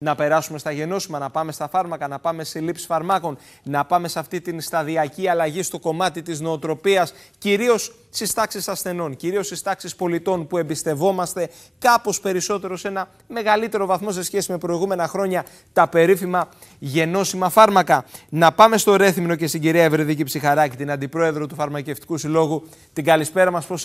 να περάσουμε στα γενώσιμα, να πάμε στα φάρμακα, να πάμε σε λήψη φαρμάκων, να πάμε σε αυτή την σταδιακή αλλαγή στο κομμάτι της νοοτροπίας, κυρίως στις τάξεις ασθενών, κυρίως στις τάξεις πολιτών που εμπιστευόμαστε κάπως περισσότερο σε ένα μεγαλύτερο βαθμό σε σχέση με προηγούμενα χρόνια τα περίφημα γενώσιμα φάρμακα. Να πάμε στο Ρέθυμνο και στην κυρία Ευρεδίκη Ψυχαράκη, την Αντιπρόεδρο του Φαρμακευτικού Συλλόγου. Την καλησπέρα μας, πώς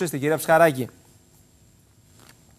είστε κυρία Ψυχαράκη;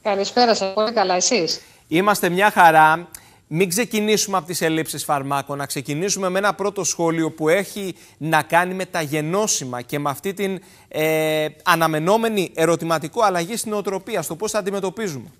Καλησπέρα σας, πολύ καλά εσείς; Είμαστε μια χαρά μην ξεκινήσουμε από τις ελλείψεις φαρμάκων, να ξεκινήσουμε με ένα πρώτο σχόλιο που έχει να κάνει με τα γενώσιμα και με αυτή την ε, αναμενόμενη ερωτηματικό αλλαγή στην νοοτροπία, στο πώς θα αντιμετωπίζουμε.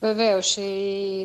Βεβαίως,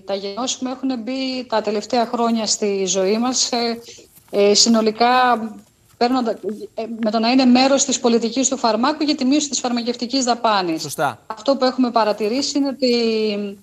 τα γενώσιμα έχουν μπει τα τελευταία χρόνια στη ζωή μας. Ε, ε, συνολικά με το να είναι μέρος της πολιτικής του φαρμάκου για τη μείωση της φαρμακευτικής δαπάνης. Σωστά. Αυτό που έχουμε παρατηρήσει είναι ότι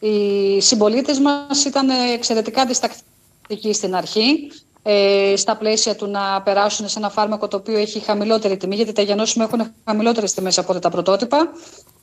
οι συμπολίτες μας ήταν εξαιρετικά διστακτικοί στην αρχή ε, στα πλαίσια του να περάσουν σε ένα φάρμακο το οποίο έχει χαμηλότερη τιμή, γιατί τα γενώσιμα έχουν χαμηλότερες τιμές από τα πρωτότυπα.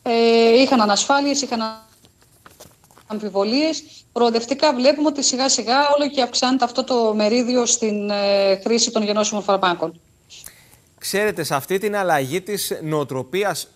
Ε, είχαν ανασφάλειες, είχαν αμφιβολίες. Προοδευτικά βλέπουμε ότι σιγά σιγά όλο και αυξάνεται αυτό το μερίδιο στην ε, χρήση των γενώσιμων φαρμάκων. Ξέρετε, σε αυτή την αλλαγή της νοοτροπίας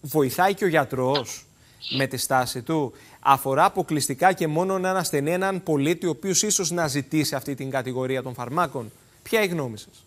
βοηθάει και ο γιατρός με τη στάση του αφορά αποκλειστικά και μόνο έναν ασθενή, έναν πολίτη, ο οποίος ίσως να ζητήσει αυτή την κατηγορία των φαρμάκων. Ποια είναι η γνώμη σας;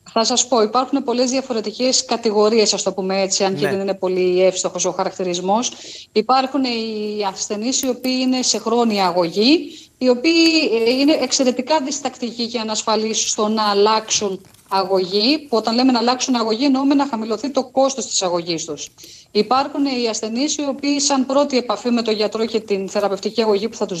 Θα σας πω, υπάρχουν πολλές διαφορετικές κατηγορίες, ας το πούμε έτσι, αν και ναι. δεν είναι πολύ εύστοχος ο χαρακτηρισμός. Υπάρχουν οι ασθενείς οι οποίοι είναι σε χρόνια αγωγή, οι οποίοι ε, είναι εξαιρετικά διστακτικοί και ανασφαλείς στο να αλλάξουν αγωγή, που όταν λέμε να αλλάξουν αγωγή εννοούμε να χαμηλωθεί το κόστος της αγωγής τους. Υπάρχουν οι ασθενείς οι οποίοι, σαν πρώτη επαφή με τον γιατρό και την θεραπευτική αγωγή που θα τους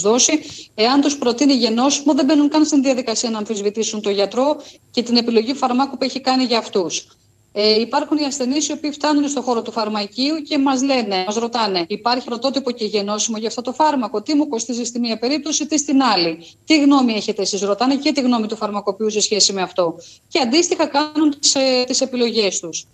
δώσει, εάν τους προτείνει γενώσιμο, δεν μπαίνουν καν στην διαδικασία να αμφισβητήσουν τον γιατρό και την επιλογή φαρμάκου που έχει κάνει για αυτούς. Ε, υπάρχουν οι ασθενείς οι οποίοι φτάνουν στον χώρο του φαρμακείου και μας λένε, μας ρωτάνε, υπάρχει πρωτότυπο και γενώσιμο για αυτό το φάρμακο; Τι μου κοστίζει στη μία περίπτωση, τι στην άλλη; Τι γνώμη έχετε εσείς, ρωτάνε και τη γνώμη του φαρμακοποιού σε σχέση με αυτό; Και αντίστοιχα κάνουν τις ε, επιλογές τους.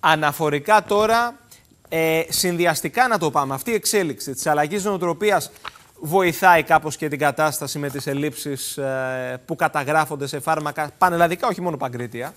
Αναφορικά τώρα ε, συνδυαστικά να το πάμε, αυτή η εξέλιξη της αλλαγής νοοτροπίας βοηθάει κάπως και την κατάσταση με τις ελλείψεις ε, που καταγράφονται σε φάρμακα πανελλαδικά, όχι μόνο παγκρίτια.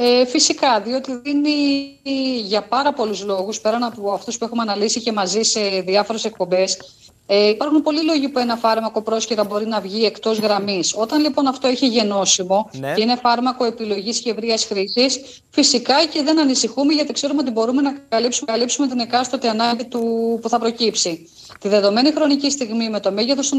Ε, φυσικά, διότι δίνει για πάρα πολλούς λόγους, πέραν από αυτούς που έχουμε αναλύσει και μαζί σε διάφορες εκπομπές, ε, υπάρχουν πολλοί λόγοι που ένα φάρμακο πρόσχερα μπορεί να βγει εκτός γραμμής. Όταν λοιπόν αυτό έχει γενώσιμο ναι. και είναι φάρμακο επιλογής και ευρείας χρήσης, φυσικά και δεν ανησυχούμε γιατί ξέρουμε ότι μπορούμε να καλύψουμε, καλύψουμε την εκάστοτε ανάγκη του που θα προκύψει. Τη δεδομένη χρονική στιγμή, με το μέγεθος των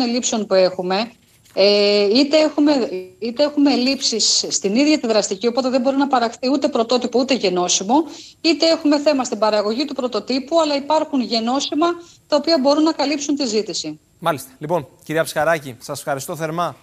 ελλείψεων που έχουμε, ε, είτε, έχουμε, είτε έχουμε ελλείψεις στην ίδια τη δραστική, οπότε δεν μπορεί να παραχθεί ούτε πρωτότυπο ούτε γενώσιμο, είτε έχουμε θέμα στην παραγωγή του πρωτοτύπου, αλλά υπάρχουν γενώσιμα τα οποία μπορούν να καλύψουν τη ζήτηση. Μάλιστα. Λοιπόν, κυρία Ψυχαράκη, σας ευχαριστώ θερμά.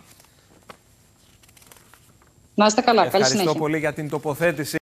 Να είστε καλά. Ευχαριστώ πολύ για την τοποθέτηση.